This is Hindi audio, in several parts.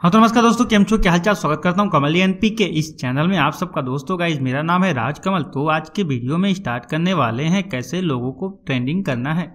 हाँ तो नमस्कार दोस्तों, केम छो, क्या हालचाल स्वागत करता हूँ कमल एनपी के इस चैनल में आप सबका दोस्तों। गाइज़ मेरा नाम है राज कमल तो आज के वीडियो में स्टार्ट करने वाले हैं कैसे लोगों को ट्रेंडिंग करना है।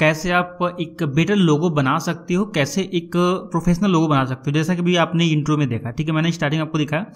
कैसे आप एक बेटर लोगो बना सकते हो, कैसे एक प्रोफेशनल लोगो बना सकते हो? जैसा कि भी आपने इंट्रो में देखा, ठीक है, मैंने स्टार्टिंग आपको दिखाया।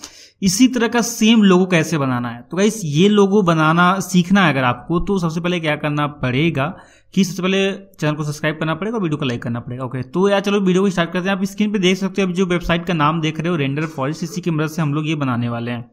इसी तरह का सेम लोगो कैसे बनाना है? तो गाइस ये लोगो बनाना सीखना है अगर आपको तो सबसे पहले क्या करना पड़ेगा कि सबसे पहले चैनल को सब्सक्राइब करना पड़ेगा वीडियो को लाइक करना पड़ेगा ओके तो यार चलो वीडियो को स्टार्ट करते हैं। आप स्क्रीन पर देख सकते हो अब जो वेबसाइट का नाम देख रहे हो रेंडर फॉल्स इसी की मदद से हम लोग ये बनाने वाले हैं।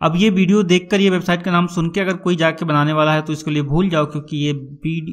अब ये वीडियो देखकर ये वेबसाइट का नाम सुन के अगर कोई जाके बनाने वाला है तो इसके लिए भूल जाओ, क्योंकि ये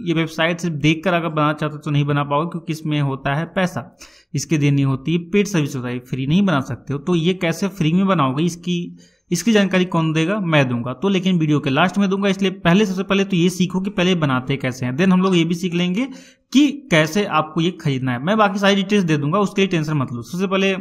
ये वेबसाइट सिर्फ़ देखकर अगर बनाना चाहते तो नहीं बना पाओगे, क्योंकि इसमें होता है पैसा। इसके देनी होती है पेड सर्विस होता है फ्री नहीं बना सकते हो। तो ये कैसे फ्री में बनाओगे, इसकी इसकी जानकारी कौन देगा? मैं दूँगा। तो लेकिन वीडियो के लास्ट में दूँगा, इसलिए पहले, सबसे पहले तो ये सीखो कि पहले बनाते कैसे हैं। देन हम लोग ये भी सीख लेंगे कि कैसे आपको ये खरीदना है। मैं बाकी सारी डिटेल्स दे दूँगा, उसके लिए टेंशन मत लो। सबसे पहले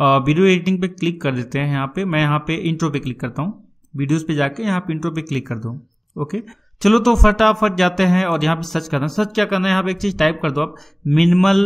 वीडियो एडिटिंग पे क्लिक कर देते हैं यहाँ पे। मैं यहाँ पे इंट्रो पे क्लिक करता हूँ। वीडियोस पे जाके यहाँ पे इंट्रो पे क्लिक कर दो। ओके चलो तो फटाफट जाते हैं और यहाँ पे सर्च करना है। सर्च क्या करना है? यहाँ पे एक चीज़ टाइप कर दो आप। मिनिमल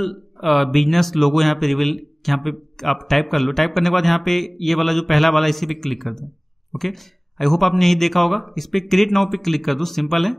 बिज़नेस लोगो यहाँ पे रिविल यहाँ पे आप टाइप कर लो। टाइप करने के बाद यहाँ पे ये वाला जो पहला वाला इसी पे क्लिक कर दो। ओके आई होप आपने यही देखा होगा। इस पर क्रिएट नाउ पे क्लिक कर दो। सिंपल है।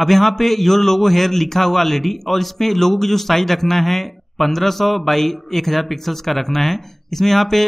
अब यहाँ पे योर लोगो हेयर लिखा हुआ ऑलरेडी और इसमें लोगों की जो साइज़ रखना है 1500 बाई 1000 पिक्सल्स का रखना है। इसमें यहाँ पे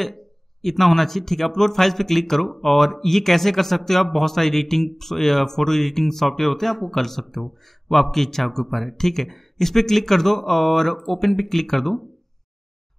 इतना होना चाहिए। ठीक है अपलोड फाइल्स पे क्लिक करो और ये कैसे कर सकते हो आप? बहुत सारी एडिटिंग फ़ोटो एडिटिंग सॉफ्टवेयर होते हैं, आप वो कर सकते हो। वो आपकी इच्छा के ऊपर है। ठीक है, इस पर क्लिक कर दो और ओपन पे क्लिक कर दो।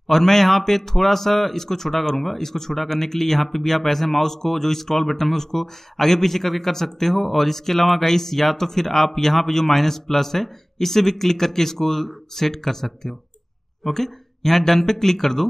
और मैं यहाँ पे थोड़ा सा इसको छोटा करूँगा। इसको छोटा करने के लिए यहाँ पे भी आप ऐसे माउस को, जो स्क्रॉल बटन है, उसको आगे पीछे करके कर सकते हो। और इसके अलावा गाइस या तो फिर आप यहाँ पे जो माइनस प्लस है, इससे भी क्लिक करके इसको सेट कर सकते हो। ओके? यहाँ डन पे क्लिक कर दो।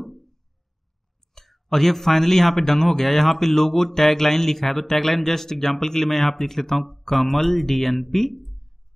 और ये फाइनली यहाँ पे डन हो गया। यहाँ पे लोगो टैग लाइन लिखा है। तो टैग लाइन जस्ट एग्ज़ाम्पल के लिए मैं यहाँ पे लिख लेता हूँ कमल डीएनपी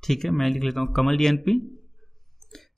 ठीक है, मैं लिख लेता हूँ Kamal DNP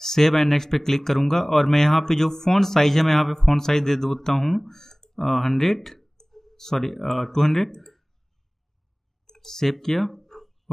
save and next पे क्लिक करूँगा। और मैं यहाँ पे जो फ़ोन साइज़ है, मैं यहाँ पे फ़ोन साइज़ दे देता हूँ hundred sorry two hundred save किया।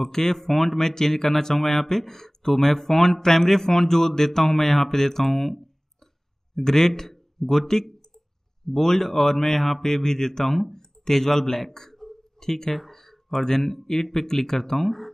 ओके फॉन्ट मैं चेंज करना चाहूँगा यहाँ पे। तो मैं फॉन्ट प्राइमरी फॉन्ट जो देता हूँ, मैं यहाँ पे देता हूँ ग्रेट, गोटिक, बोल्ड और मैं यहाँ पे भी देता हूँ तेजवाल ब्लैक। ठीक है, और देन एट पे क्लिक करता हूँ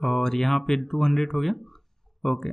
और यहाँ पे 200 हो गया। ओके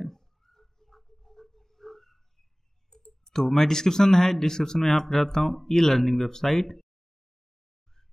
तो मैं डिस्क्रिप्शन है डिस्क्रिप्शन में यहाँ पे रहता हूँ e learning website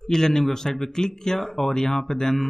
e learning website पे क्लिक किया और यहाँ पे देन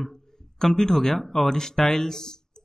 कंप्लीट हो गया और स्टाइल्स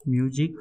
म्यूज़िक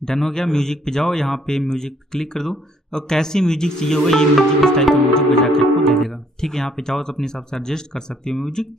डन हो गया। म्यूज़िक पे जाओ, यहाँ पे म्यूज़िक पे क्लिक कर दो। और कैसी म्यूज़िक चाहिए होगा, ये म्यूज़िक इस टाइप का म्यूज़िक बजा के आपको दे देगा। ठीक है, यहाँ पे जाओ तो अपने हिसाब से एडजस्ट कर सकती हो म्यूज़िक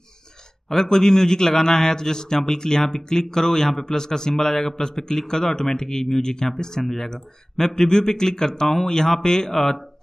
अगर कोई भी म्यूज़िक लगाना है तो जैसे एग्ज़ाम्पल के लिए यहाँ पे क्लिक करो, यहाँ पे प्लस का सिंबल आ जाएगा प्लस पे क्लिक कर दो ऑटोमेटिकली म्यूज़िक यहाँ पे सेंड हो जाएगा। मैं प्रीव्यू पे क्लिक करता हूँ, यहाँ पे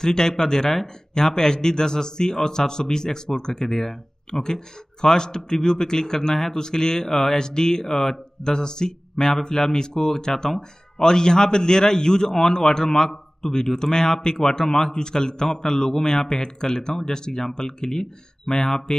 थ्री टाइप का दे रहा है। यहाँ पे एच डी दस अस्सी और सात सौ बीस एक्सपोर्ट करके दे रहा है। ओके फ़र्स्ट प्रीव्यू पे क्लिक करना है तो उसके लिए एच डी दस अस्सी। मैं यहाँ पे फ़िलहाल मैं इसको चाहता हूँ। और यहाँ पे दे रहा है use on watermark to video तो मैं यहाँ पे एक वाटर मार्क यूज़ कर लेता हूँ, अपना लोगो मैं यहाँ पे हेड कर लेता हूँ जस्ट एग्जांपल के लिए। मैं यहाँ पे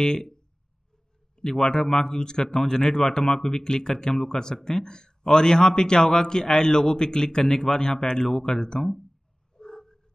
एक वाटर मार्क यूज़ करता हूँ जनरेट वाटर मार्क पे भी क्लिक करके हम लोग कर सकते हैं। और यहाँ पे क्या होगा कि ऐड लोगो पे क्लिक करने के बाद यहाँ पे ऐड लोगो कर देता हूँ।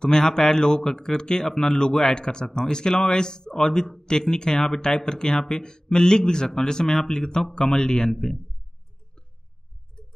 तो मैं यहाँ पे ऐड लोगो कर, करके अपना लोगो ऐड कर सकता हूँ। इसके अलावा इस और भी टेक्निक है यहाँ पे टाइप करके यहाँ पे मैं लिख भी सकता हूँ। जैसे मैं यहाँ पे लिखता हूँ कमल डी एन पे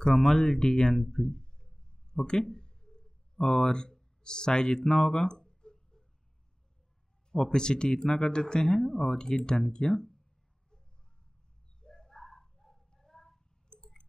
Kamal D N P okay और साइज़ इतना होगा ओपेसिटी इतना कर देते हैं और ये डन किया।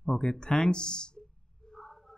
ओके थैंक्स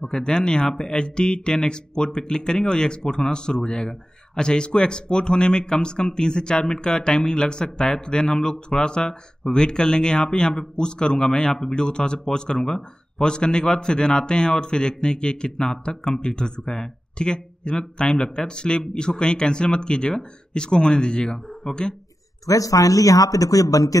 ओके देन यहाँ पे एच डी टेन एक्सपोर्ट पे क्लिक करेंगे और ये एक्सपोर्ट होना शुरू हो जाएगा। अच्छा इसको एक्सपोर्ट होने में कम से कम तीन से चार मिनट का टाइमिंग लग सकता है तो देन हम लोग थोड़ा सा वेट कर लेंगे यहाँ पे। यहाँ पे पूछ करूँगा मैं, यहाँ पे वीडियो को थोड़ा सा पॉज करूँगा। पॉज करने के बाद फिर देन आते हैं और फिर देखते हैं कि कितना हद तक कंप्लीट हो चुका है। ठीक है? इसमें टाइम लगता है तो इसलिए इसको कहीं कैंसिल मत कीजिएगा, इसको होने दीजिएगा ओके तो गैस फाइनली यहाँ पे देखो ये बन के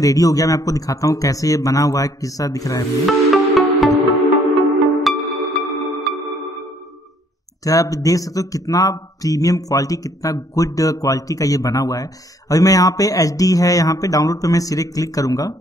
रेडी हो गया, मैं आपको दिखाता हूँ कैसे ये बना हुआ है, किस दिख रहा है मुझे तो आप देख सकते हो कितना प्रीमियम क्वालिटी कितना गुड क्वालिटी का ये बना हुआ है। अभी मैं यहाँ पे एचडी है, यहाँ पे डाउनलोड पे मैं सिरे क्लिक करूँगा,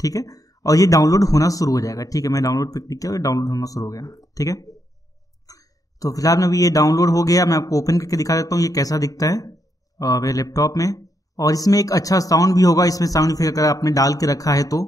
ठीक है? और ये डाउनलोड होना शुरू हो जाएगा, ठीक है? मैं डाउनलोड पे क्लिक किया डाउनलोड होना शुरू हो गया, ठीक है? तो फ़िलहाल में अभी ये डाउनलोड हो गया, मैं आपको ओपन करके दिखा देता हूँ, ये कैसा दिखता है मेरे लैपटॉप में। और इसमें एक अच्छा साउंड भी होगा, इसमें साउंड इफ़ेक्ट अगर आपने डाल के रखा है तो।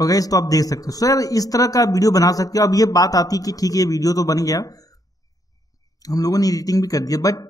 और तो आप देख सकते हो। सर, इस तरह का वीडियो बना सकते हो। अब ये बात आती है कि ठीक है वीडियो तो बन गया। हम लोगों ने एडिटिंग भी कर दिया बट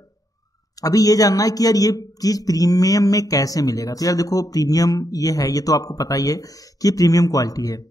अभी ये जानना है कि यार ये चीज़ प्रीमियम में कैसे मिलेगा? तो यार देखो प्रीमियम ये है, ये तो आपको पता ही है कि प्रीमियम क्वालिटी है।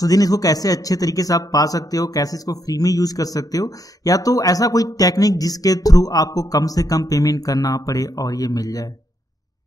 तो दिन इसको कैसे अच्छे तरीके से आप पा सकते हो, कैसे इसको फ्री में यूज़ कर सकते हो, या तो ऐसा कोई टेक्निक जिसके थ्रू आपको कम से कम पेमेंट करना पड़े और ये मिल जाए,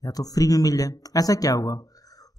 या तो फ्री में मिल जाए, ऐसा क्या होगा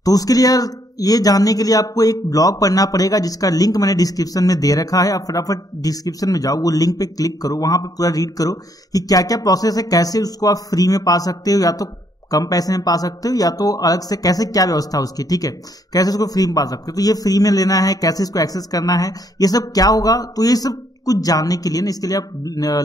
तो उसके लिए यार, ये जानने के लिए आपको एक ब्लॉग पढ़ना पड़ेगा जिसका लिंक मैंने डिस्क्रिप्शन में दे रखा है, आप फटाफट डिस्क्रिप्शन में जाओ, वो लिंक पे क्लिक करो, वहाँ पे पूरा रीड करो कि क्या क्या प्रोसेस है, कैसे उसको आप फ्री में पा सकते हो, या तो कम पैसे में पा सकते हो, या तो अलग से कैसे क्या व्यवस्था उसकी, ठीक है? कैसे उसको फ्री में पा सकते हो? तो ये फ्री में लेना है, कैसे इसको एक्सेस करना है, ये सब क्या होगा? तो ये सब कुछ जानने के लिए ना, इसके लिए आप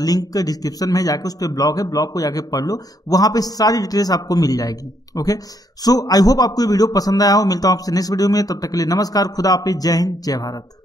लिंक डिस्क्रिप्शन में जाके उस पर ब्लॉग है ब्लॉग को जाके पढ़ लो, वहाँ पे सारी डिटेल्स आपको मिल जाएगी ओके सो आई होप आपको ये वीडियो पसंद आया हो, मिलता हूँ आपसे नेक्स्ट वीडियो में, तब तक के लिए नमस्कार, खुदा आप जय हिंद, जय भारत।